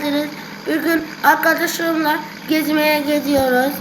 geldiniz. Bugün arkadaşlarımla gezmeye gidiyoruz.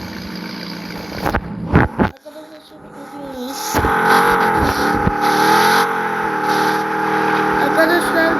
Arkadaşlar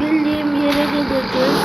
bildiğim yere gideceğiz.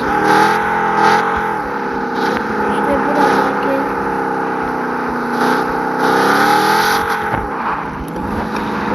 İşte buradaki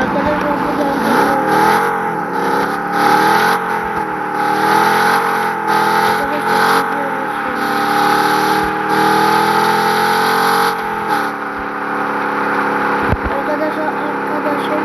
Arkadaşlar buradan gidiyoruz. Arkadaşlar gidiyoruz şimdi. Arkadaşlar arkadaşım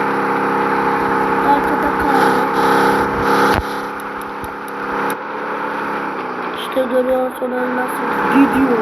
arkada kaldı. İşte görüyorsunuz nasıl gidiyor.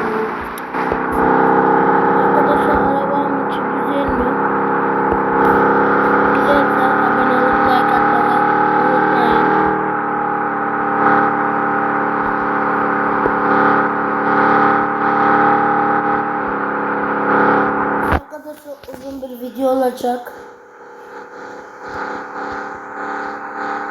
Arkadaşlar arabam içi güzel mi? Güzelse abone olup like atmayı unutmayın. Arkadaşlar uzun bir video olacak.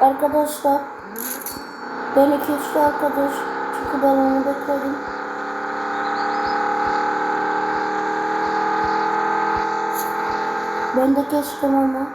Arkadaşlar beni kesti arkadaş çünkü ben onu bekledim. Ben de kestim ama.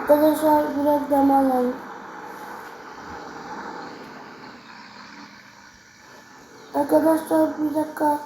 Arkadaşlar biraz zaman. Arkadaşlar bir dakika.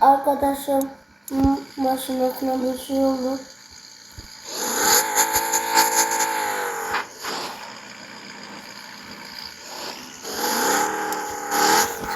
Arkadaşlar m- maşinasına bir şey oldu.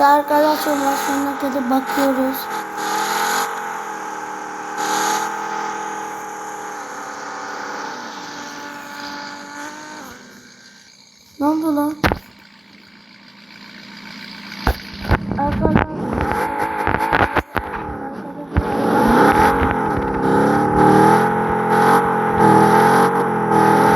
Arkadaşlar maşinine gidip bakıyoruz.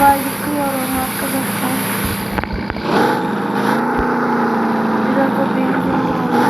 Araba yıkıyorum arkadaşlar. Biraz da benzin bulalım.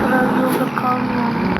Sıra yolda kalmayalım.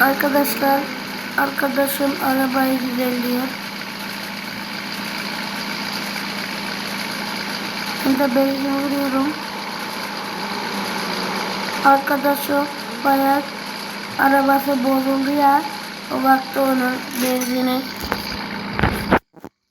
Arkadaşlar arkadaşım arabayı güzelliyor. Şimdi benzin vuruyorum. Arkadaşım bayağı arabası bozuldu ya. O vakti onun benzini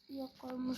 yok olmuş.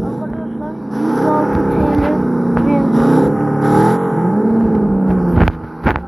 Arkadaşlar 106 TL benzin.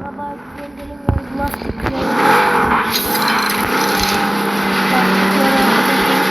Araba güzelliği ve lastikleri. Lastikleri arkadaşlar.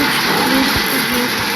3 1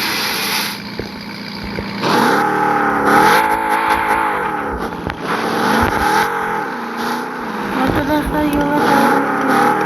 Arkadaşlar yola devam ediyoruz.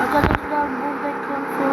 Arkadaşlar burada kimse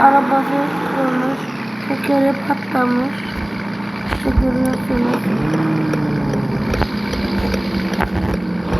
arabası kırılmış, tekeri patlamış. İşte görüyorsunuz.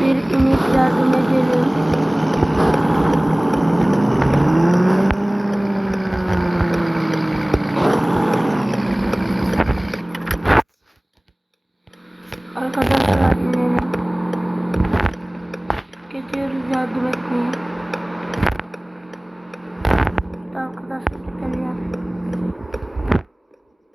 Bir inek yardım edelim. Arkadaşlar inelim. Gidiyoruz yardım etmeye. Arkadaşlar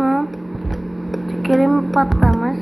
lan? Tekerim patlamış.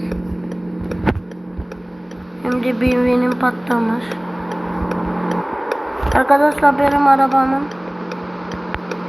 Hem de BMW'nin patlamış. Arkadaşlar benim arabamın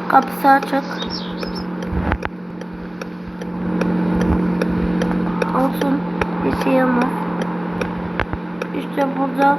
kapısı açık. Olsun bir şey olmaz. İşte burada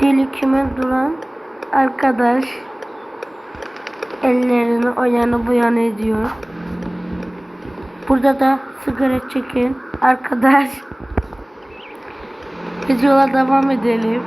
delikime duran arkadaş ellerini o yana bu yana ediyor. Burada da sigara çeken arkadaş. Biz yola devam edelim.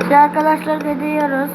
Şimdi arkadaşlar gidiyoruz.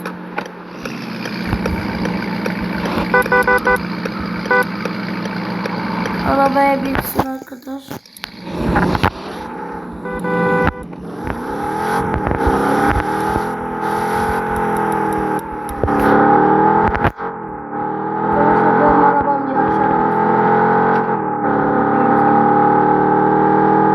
Arabaya binsin arkadaş.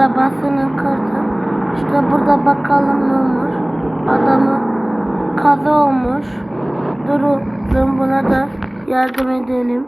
Arabasını kırdı. İşte burada bakalım ne olmuş. Adamı kaza olmuş. Durun buna da yardım edelim.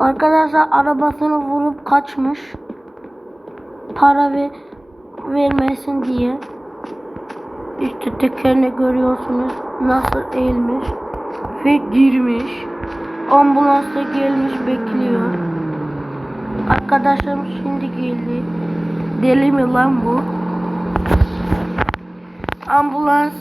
Arkadaşlar arabasını vurup kaçmış. Para ve vermesin diye. İşte tekerini görüyorsunuz nasıl eğilmiş ve girmiş. Ambulans da gelmiş bekliyor. Arkadaşlarım şimdi geldi. Deli mi lan bu? Ambulans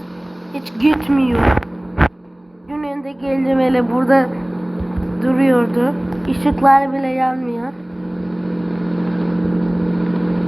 hiç gitmiyor. Dün önde geldim hele burada duruyordu. Işıklar bile yanmıyor.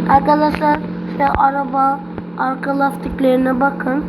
Arkadaşlar şey araba arka lastiklerine bakın.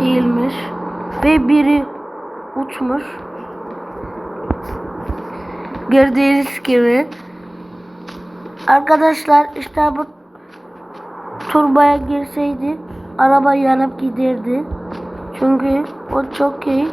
Eğilmiş. Ve biri uçmuş. Gördüğünüz gibi. Arkadaşlar işte bu turbaya girseydi araba yanıp giderdi. Çünkü o çok iyi.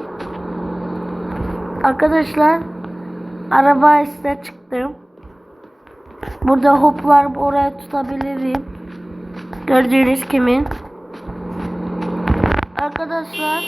Arkadaşlar araba üstüne çıktım. Burada hop oraya tutabilirim. Gördüğünüz kimin? Arkadaşlar.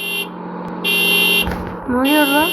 Ne oluyor lan?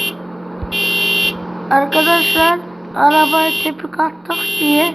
Arkadaşlar arabaya tepik attık diye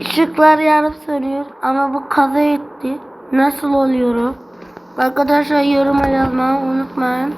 ışıklar yanıp sönüyor ama bu kaza etti. Nasıl oluyor o? Arkadaşlar yoruma yazmayı unutmayın.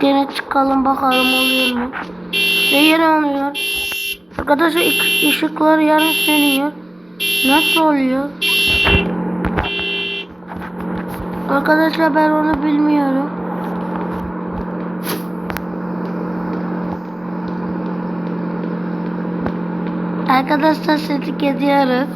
Gene çıkalım bakalım oluyor mu? Ne yine oluyor? Arkadaşlar ık- ışıklar yanıp sönüyor. Nasıl oluyor? Arkadaşlar ben onu bilmiyorum. Arkadaşlar setik ediyoruz.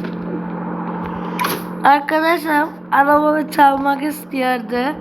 Arkadaşlar arabamı çalmak istiyordu.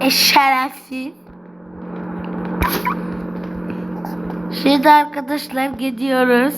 E şerefsiz. Şimdi arkadaşlar gidiyoruz.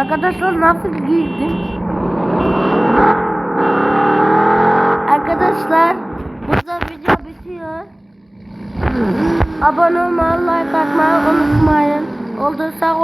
Arkadaşlar nasıl girdim? Arkadaşlar burada video bitiyor. Abone olmayı, like atmayı unutmayın. Olduysa